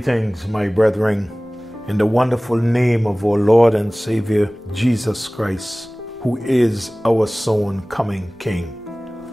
Greetings, my brethren, in the wonderful name of our Lord and Savior Jesus Christ, who is our soon coming King.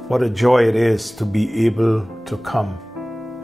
What a joy it is to be able to come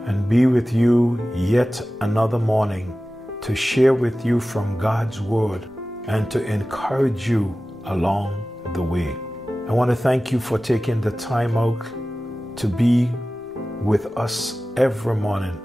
and be with you yet another morning to share with you from God's Word and to encourage you along the way. I want to thank you for taking the time out to be with us every morning.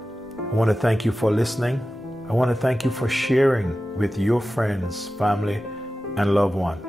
I want to thank you for listening. I want to thank you for sharing with your friends, family, and loved one.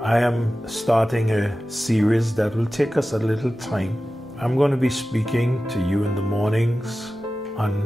I am starting a series that will take us a little time. I'm going to be speaking to you in the mornings on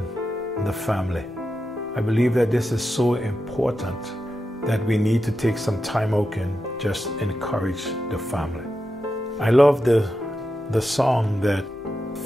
the family. I believe that this is so important that we need to take some time out and just encourage the family. I love the the song that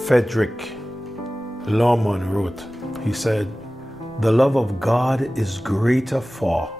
Frederick Lehman wrote. He said, The love of God is greater far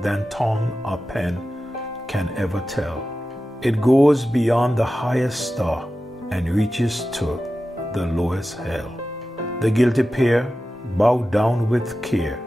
than tongue or pen can ever tell. It goes beyond the highest star and reaches to the lowest hell. The guilty pair bowed down with care.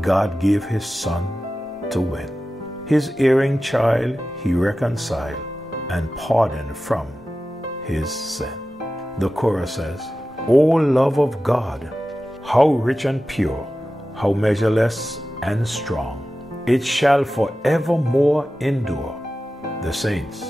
God gave his son to win. His erring child he reconciled and pardoned from his sin. The chorus says, O love of God, how rich and pure, how measureless and strong, it shall forevermore endure the saints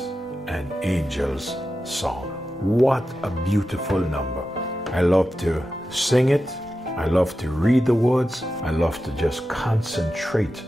and angels' song. What a beautiful number. I love to sing it. I love to read the words. I love to just concentrate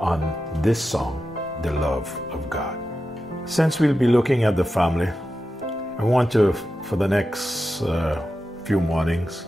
on this song, The Love of God. Since we'll be looking at the family, I want to, for the next uh, few mornings,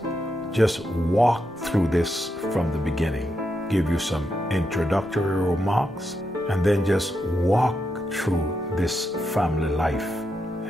just walk through this from the beginning, give you some introductory remarks, and then just walk through this family life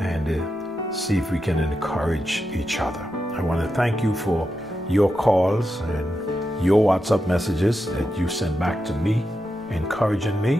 and uh, see if we can encourage each other. I want to thank you for your calls and your WhatsApp messages that you send back to me, encouraging me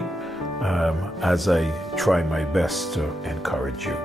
um, as I try my best to encourage you.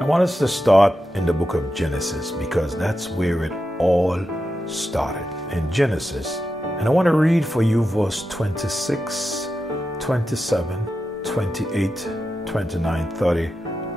I want us to start in the book of Genesis because that's where it all started in Genesis. And I want to read for you verse 26, 27, 28, 29, 30,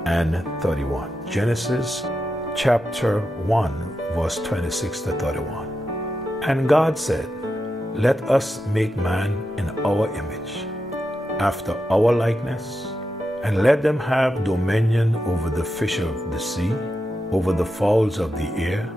and 31. Genesis chapter 1, verse 26 to 31. And God said, Let us make man in our image, after our likeness and let them have dominion over the fish of the sea, over the fowls of the air,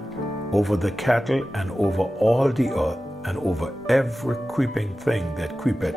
over the cattle, and over all the earth, and over every creeping thing that creepeth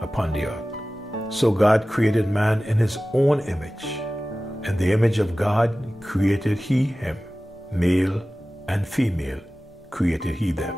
upon the earth. So God created man in his own image. In the image of God created he him, male and female created he them.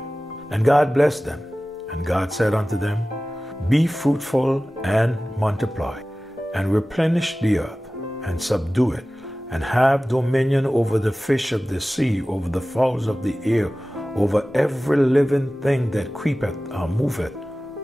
And God blessed them, and God said unto them, Be fruitful and multiply and replenish the earth, and subdue it, and have dominion over the fish of the sea, over the fowls of the air, over every living thing that creepeth or moveth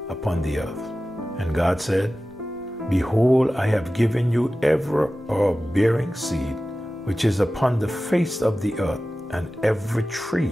upon the earth. And God said, Behold, I have given you every herb bearing seed, which is upon the face of the earth, and every tree,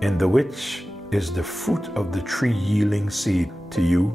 in the which is the fruit of the tree yielding seed to you,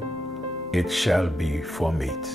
it shall be for meat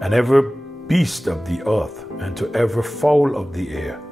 and every beast of the earth, and to every fowl of the air,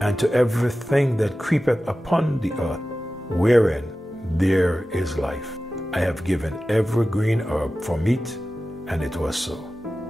and to everything that creepeth upon the earth, wherein there is life. I have given every green herb for meat, and it was so.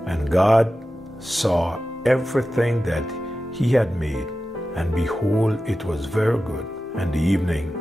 And God saw everything that he had made, and behold, it was very good. And the evening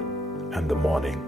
and the morning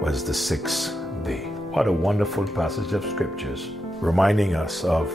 was the sixth day. What a wonderful passage of scriptures reminding us of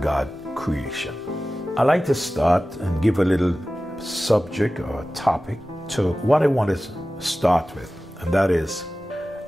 God creation. I like to start and give a little subject or topic to what I want to start with, and that is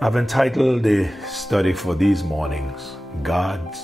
I've entitled the study for these mornings God's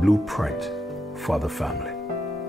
Blueprint for the Family.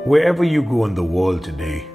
Wherever you go in the world today,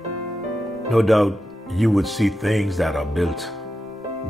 no doubt you would see things that are built,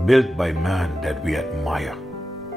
built by man that we admire.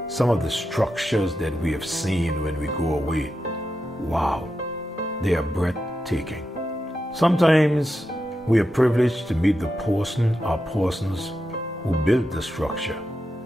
Some of the structures that we have seen when we go away. Wow, they are breathtaking. Sometimes we are privileged to meet the person or persons who built the structure,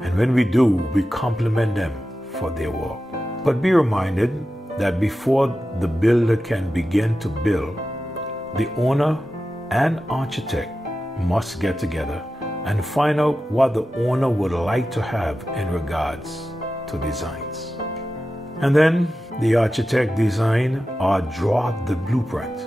And when we do, we compliment them for their work. But be reminded that before the builder can begin to build, the owner and architect must get together and find out what the owner would like to have in regards to designs. And then the architect design or draw the blueprint.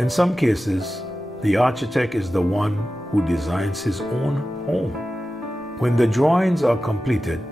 In some cases, the architect is the one who designs his own home. When the drawings are completed,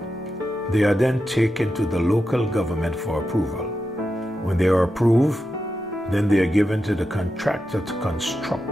they are then taken to the local government for approval. When they are approved, then they are given to the contractor to construct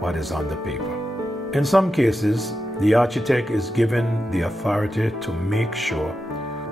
what is on the paper. In some cases, the architect is given the authority to make sure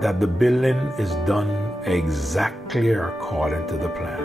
that the building is done exactly according to the plan.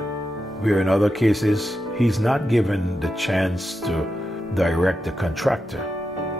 Where in other cases, he's not given the chance to direct the contractor.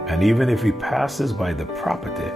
And even if he passes by the property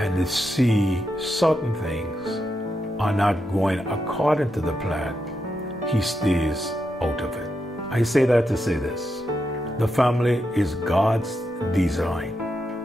and see certain things are not going according to the plan, he stays out of it. I say that to say this the family is God's design,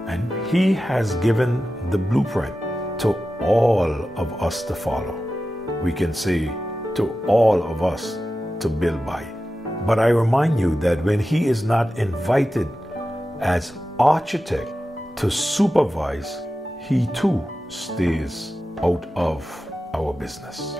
and He has given the blueprint to all of us to follow. We can say to all of us to build by. But I remind you that when He is not invited as architect to supervise, He too stays out of our business.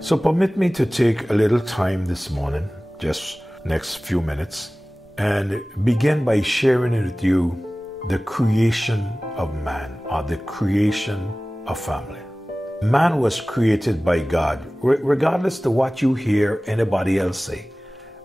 So permit me to take a little time this morning, just next few minutes, and begin by sharing with you the creation of man or the creation of family. Man was created by God, regardless to what you hear anybody else say.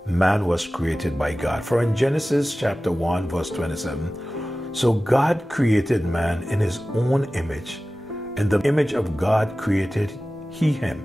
Man was created by God. For in Genesis chapter 1, verse 27, so God created man in his own image. In the image of God created he him.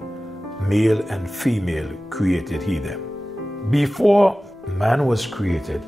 Male and female created he them. Before man was created,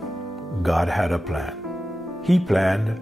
God had a plan. He planned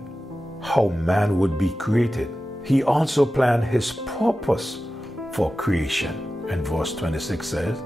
how man would be created. He also planned his purpose for creation. And verse 26 says,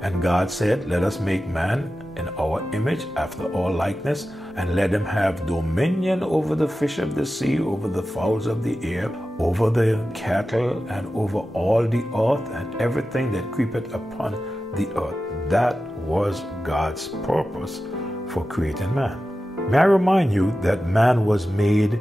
And God said, Let us make man in our image after our likeness, and let him have dominion over the fish of the sea, over the fowls of the air, over the cattle, and over all the earth, and everything that creepeth upon the earth. That was God's purpose for creating man. May I remind you that man was made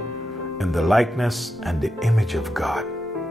in the likeness and the image of God.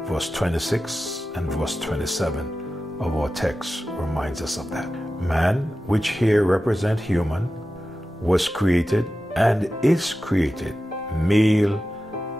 Verse 26 and verse 27 of our text reminds us of that. Man, which here represent human, was created and is created male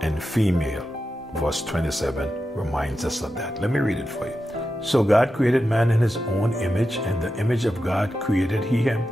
and female. Verse 27 reminds us of that. Let me read it for you. So God created man in his own image, and the image of God created he him,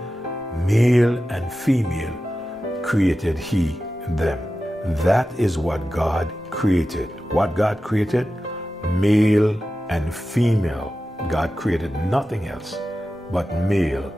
male and female created he them. That is what God created. What God created, male and female. God created nothing else but male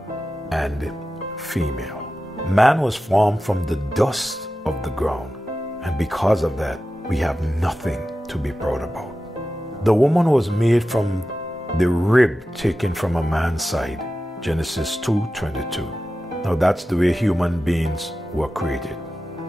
and female. Man was formed from the dust of the ground, and because of that, we have nothing to be proud about. The woman was made from the rib taken from a man's side. Genesis 2:22. Now that's the way human beings were created.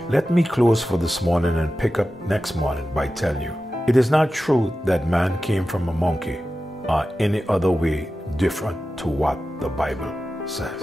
Let me close for this morning and pick up next morning by telling you it is not true that man came from a monkey or any other way different to what the Bible says.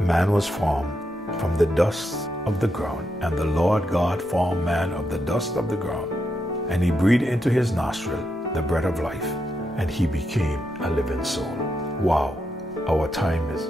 Man was formed from the dust of the ground, and the Lord God formed man of the dust of the ground, and he breathed into his nostril the breath of life and he became a living soul. Wow, our time is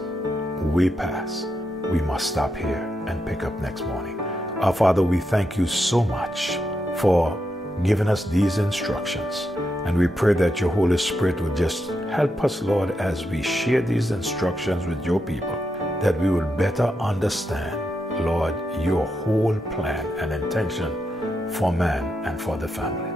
way past. We must stop here and pick up next morning. Our Father, we thank you so much for giving us these instructions. And we pray that your Holy Spirit will just help us, Lord, as we share these instructions with your people, that we will better understand, Lord, your whole plan and intention for man and for the family.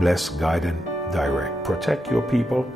Bless, guide, and direct. Protect your people.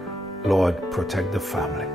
Lord, protect the family.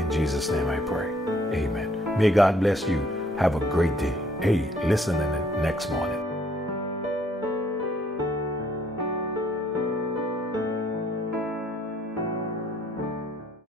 In Jesus' name I pray. Amen. May God bless you. Have a great day. Hey, listen in the next morning.